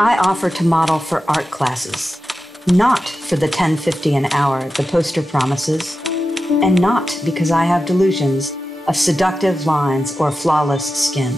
I offer to model for art classes, not for the 1050 an hour the poster promises, and not because I have delusions of seductive lines or flawless skin.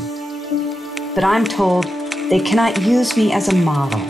But I'm told they cannot use me as a model,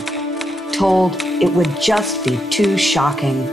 told it would just be too shocking.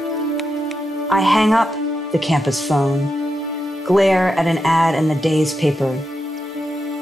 I hang up the campus phone, glare at an ad in the day's paper.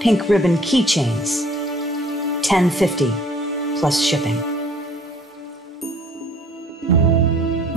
Pink ribbon keychains, 1050 plus shipping.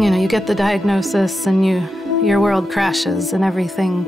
You know, you get the diagnosis and you your world crashes and everything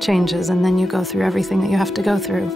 changes and then you go through everything that you have to go through.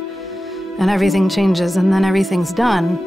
And everything changes and then everything's done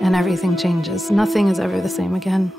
and everything changes. Nothing is ever the same again.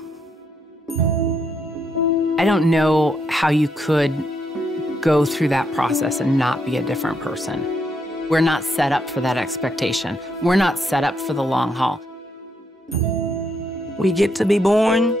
I don't know how you could go through that process and not be a different person. We're not set up for that expectation. We're not set up for the long haul. We get to be born,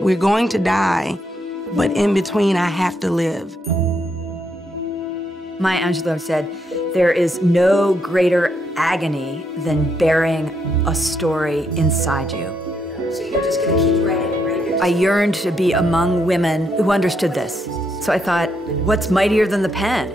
we're going to die, but in between, I have to live. Maya Angelou said, There is no greater agony than bearing a story inside you. So you're just gonna keep writing, right? I yearned to be among women who understood this. So I thought, what's mightier than the pen?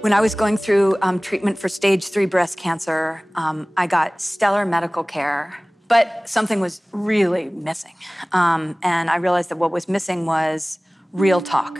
When I was going through um, treatment for stage three breast cancer, um, I got stellar medical care but something was really missing. Um, and I realized that what was missing was real talk.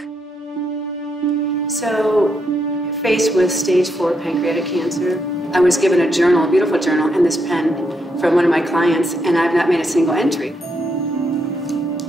So, faced with stage four pancreatic cancer, I was given a journal, a beautiful journal, and this pen from one of my clients, and I've not made a single entry.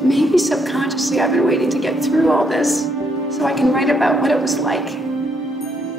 Maybe subconsciously I've been waiting to get through all this so I can write about what it was like.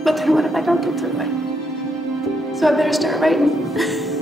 But then what if I don't get through it? So I better start writing.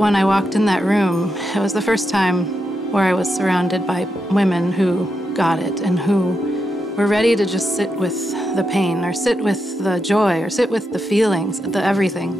When I walked in that room, it was the first time where I was surrounded by women who got it and who were ready to just sit with the pain or sit with the joy or sit with the feelings, the everything.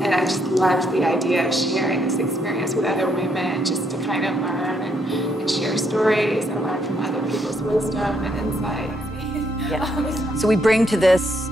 And I just loved the idea of sharing this experience with other women just to kind of learn and, and share stories and learn from other people's wisdom and insights. Yeah. so we bring to this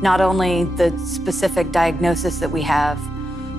not only the specific diagnosis that we have,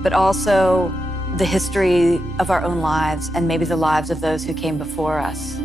but also the history of our own lives and maybe the lives of those who came before us.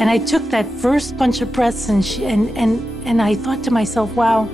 And I took that first bunch of breaths and, she, and, and, and I thought to myself, wow,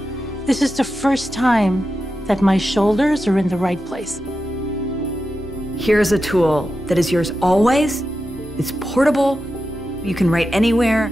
this is the first time that my shoulders are in the right place. Here's a tool that is yours always. It's portable. You can write anywhere,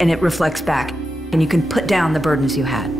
and it reflects back, and you can put down the burdens you had.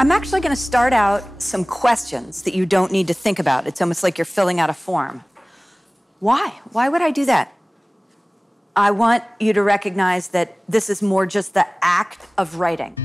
I'm actually going to start out some questions that you don't need to think about. It's almost like you're filling out a form. Why? Why would I do that? I want you to recognize that this is more just the act of writing.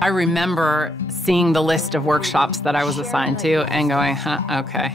I remember seeing the list of workshops that I was assigned to and going, huh, okay.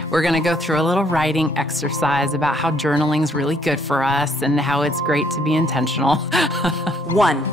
We're going to go through a little writing exercise about how journaling is really good for us and how it's great to be intentional. One,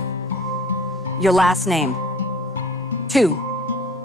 your last name. Two,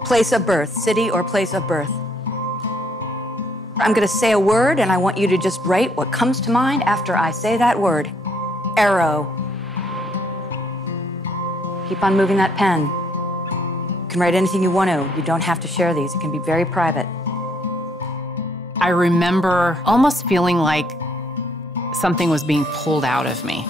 place of birth, city or place of birth. I'm going to say a word, and I want you to just write what comes to mind after I say that word. Arrow. Keep on moving that pen. You can write anything you want to. You don't have to share these, it can be very private. I remember almost feeling like something was being pulled out of me.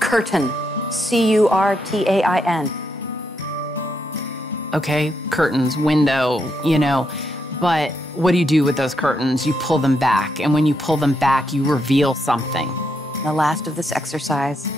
Curtain. C U R T A I N. Okay, curtains, window, you know, but what do you do with those curtains? You pull them back, and when you pull them back, you reveal something. The last of this exercise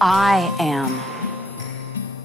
I am.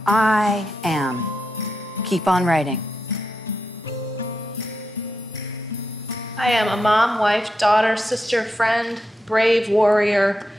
I am. Keep on writing. I am a mom, wife, daughter, sister, friend, brave warrior,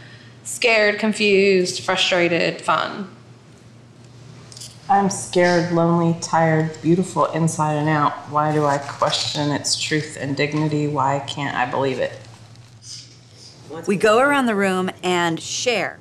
scared, confused, frustrated, fun. I'm scared, lonely, tired, beautiful inside and out. Why do I question its truth and dignity? Why can't I believe it? We go around the room and share.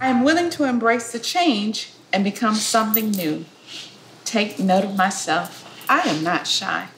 I am willing to embrace the change and become something new. Take note of myself. I am not shy.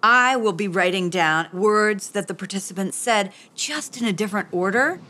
I will be writing down words that the participants said just in a different order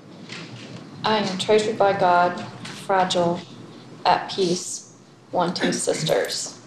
I am treasured by God, fragile, at peace, wanting sisters.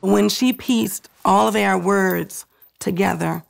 When she pieced all of our words together,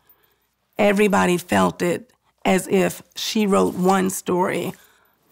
everybody felt it as if she wrote one story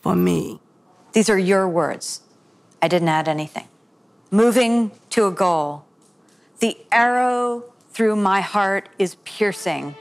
for me. These are your words. I didn't add anything. Moving to a goal. The arrow through my heart is piercing,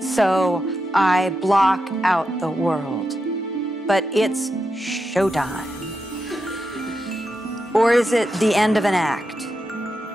so I block out the world. But it's showtime. Or is it the end of an act?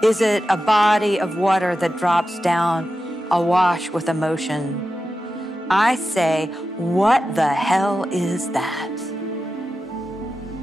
Is it a body of water that drops down awash with emotion? I say, what the hell is that?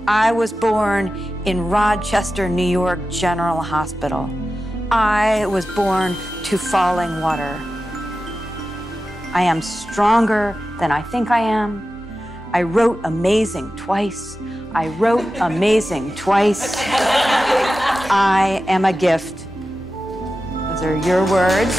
I was born in Rochester, New York General Hospital. I was born to falling water. I am stronger than I think I am. I wrote amazing twice. I wrote amazing twice. I am a gift. Those are your words,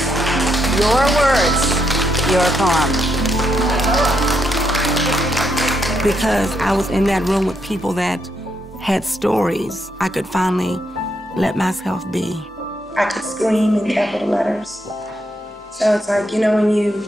your words, your poem because I was in that room with people that had stories, I could finally let myself be. I could scream in capital letters. So it's like, you know, when you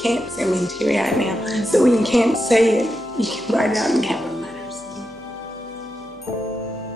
can't, I mean, teary eyed now. So when you can't say it, you can write it out in capital letters.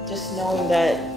Just knowing that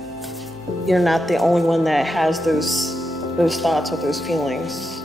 you're not the only one that has those those thoughts or those feelings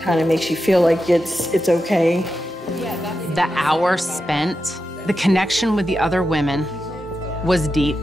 kind of makes you feel like it's it's okay the hour spent, the connection with the other women was deep.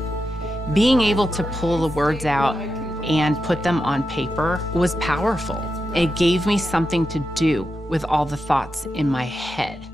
Being able to pull the words out and put them on paper was powerful. It gave me something to do with all the thoughts in my head.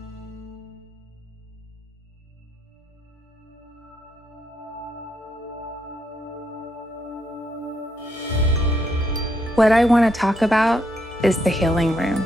What I want to talk about is the healing room.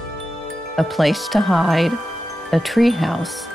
A place to hide a tree house.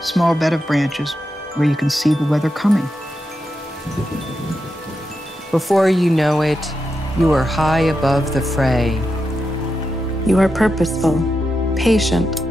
Small bed of branches where you can see the weather coming. Before you know it, you are high above the fray. You are purposeful, patient.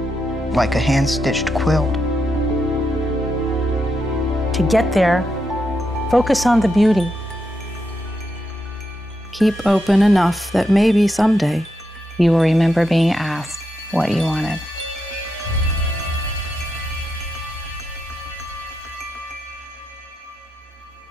Like a hand stitched quilt. To get there, focus on the beauty. Keep open enough that maybe someday you will remember being asked what you wanted.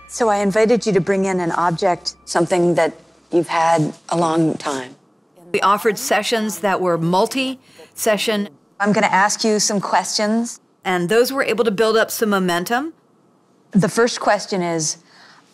So I invited you to bring in an object, something that you've had a long time. We offered sessions that were multi session. I'm going to ask you some questions, and those were able to build up some momentum. The first question is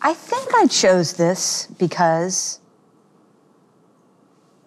I think I chose this because.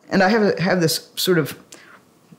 And I have, have this sort of,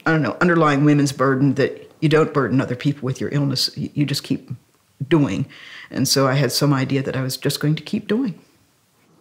I don't know, underlying women's burden that you don't burden other people with your illness. You just keep doing. And so I had some idea that I was just going to keep doing.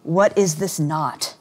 What is this not?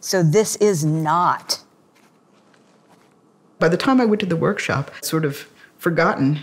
So this is not. By the time I went to the workshop, I'd sort of forgotten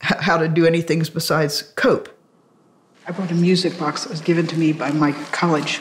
how to do anything besides cope. I brought a music box that was given to me by my college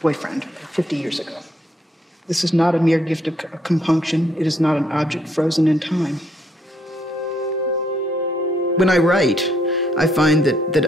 boyfriend 50 years ago. This is not a mere gift of compunction. It is not an object frozen in time. When I write, I find that, that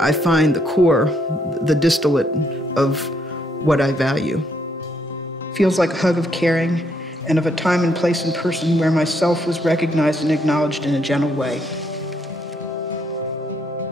I find the core, the distillate of what I value. Feels like a hug of caring and of a time and place and person where myself was recognized and acknowledged in a gentle way.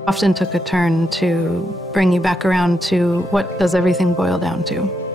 Often took a turn to bring you back around to what does everything boil down to.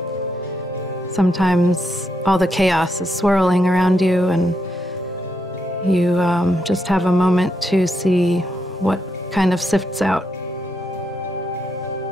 Sometimes all the chaos is swirling around you, and you um, just have a moment to see what kind of sifts out.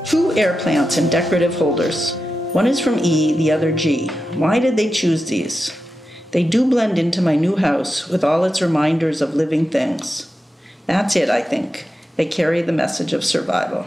Two air plants in decorative holders. One is from E, the other G. Why did they choose these? They do blend into my new house with all its reminders of living things. That's it, I think. They carry the message of survival.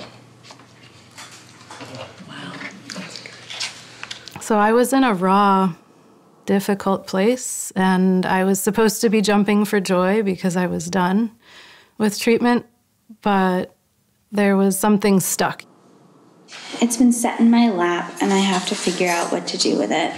So I was in a raw, difficult place, and I was supposed to be jumping for joy because I was done with treatment but there was something stuck. It's been set in my lap, and I have to figure out what to do with it.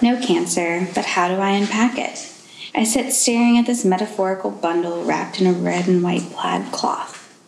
No cancer, but how do I unpack it? I sit staring at this metaphorical bundle wrapped in a red and white plaid cloth.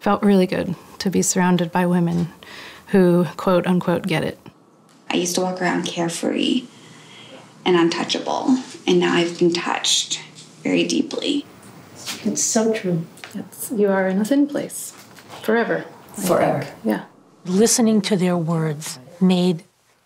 felt really good to be surrounded by women who, quote unquote, get it. I used to walk around carefree and untouchable, and now I've been touched very deeply. It's so true. It's, you are in a thin place forever. Forever. Yeah. Listening to their words made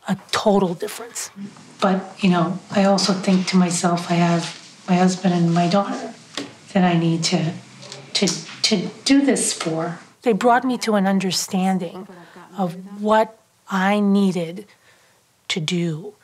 a total difference. But, you know, I also think to myself, I have my husband and my daughter that I need to, to, to do this for. They brought me to an understanding of what I needed to do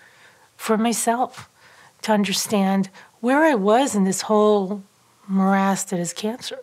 for myself, to understand where I was in this whole morass that is cancer.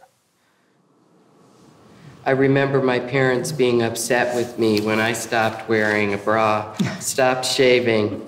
I remember my parents being upset with me when I stopped wearing a bra, stopped shaving.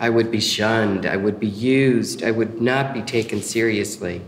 I would be shunned, I would be used, I would not be taken seriously.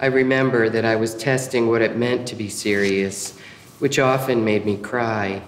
I remember that I was testing what it meant to be serious, which often made me cry.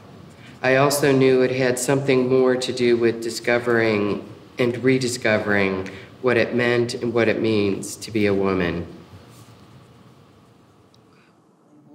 I also knew it had something more to do with discovering and rediscovering what it meant and what it means to be a woman.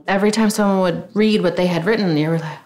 every time someone would read what they had written, you were like,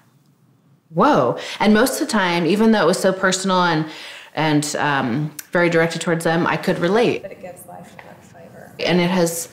whoa. And most of the time, even though it was so personal and and um, very directed towards them, I could relate. But it gives life that flavor. And it has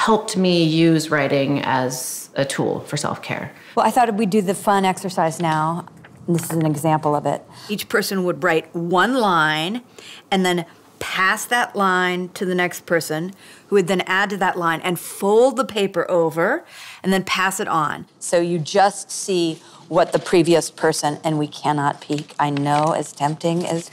helped me use writing as a tool for self care. Well, I thought we'd do the fun exercise now. This is an example of it. Each person would write one line and then pass that line to the next person, who would then add to that line and fold the paper over and then pass it on. So you just see what the previous person, and we cannot peek. I know, as tempting as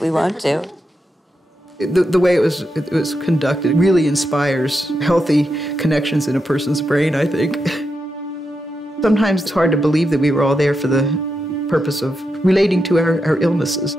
we want to. The, the way it was, it was conducted really inspires healthy connections in a person's brain, I think. Sometimes it's hard to believe that we were all there for the purpose of relating to our, our illnesses.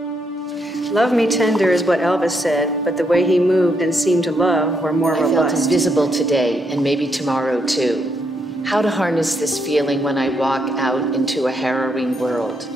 Love me tender is what Elvis said, but the way he moved and seemed to love were more I felt robust. invisible today and maybe tomorrow too. How to harness this feeling when I walk out into a harrowing world.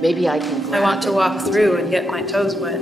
Maybe I can. I want to walk through and get my toes wet.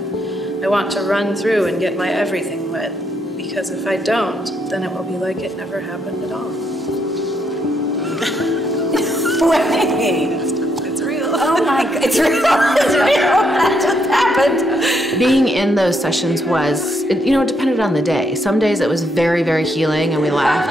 I want to run through and get my everything wet. Because if I don't, then it will be like it never happened at all. Wait. It's real. Oh my God, it's real. It's real. That just happened. Being in those sessions was, it, you know, it depended on the day. Some days it was very, very healing and we laughed.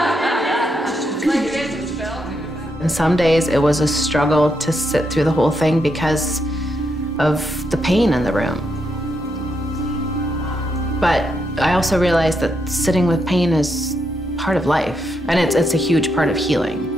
And some days it was a struggle to sit through the whole thing because of the pain in the room. But I also realized that sitting with pain is part of life, and it's, it's a huge part of healing.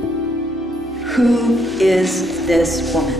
Who is this woman?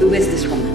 Who is this woman?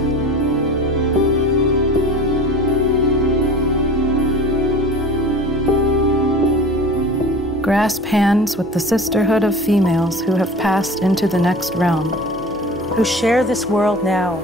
Grasp hands with the sisterhood of females who have passed into the next realm. Who share this world now.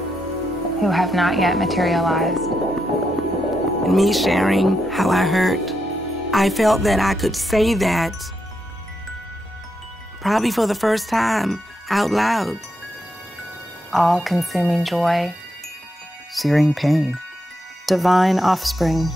Who have not yet materialized. And me sharing how I hurt, I felt that I could say that probably for the first time out loud. All consuming joy. Searing pain. Divine offspring.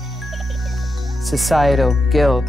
Societal guilt.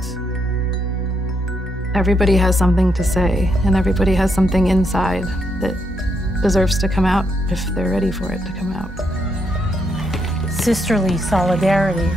Everybody has something to say, and everybody has something inside that deserves to come out if they're ready for it to come out. Sisterly solidarity.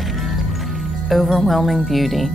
Overwhelming beauty.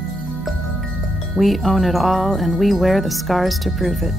We own it all, and we wear the scars to prove it.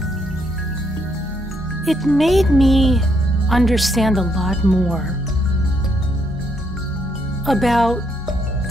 It made me understand a lot more about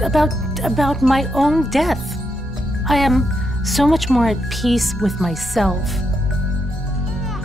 about about my own death. I am so much more at peace with myself.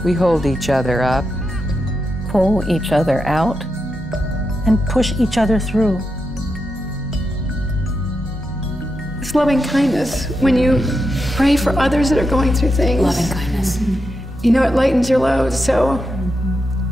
We hold each other up, pull each other out, and push each other through. It's loving kindness when you pray for others that are going through things. Loving kindness. You know, it lightens your load. So,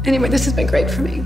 anyway, this has been great for me.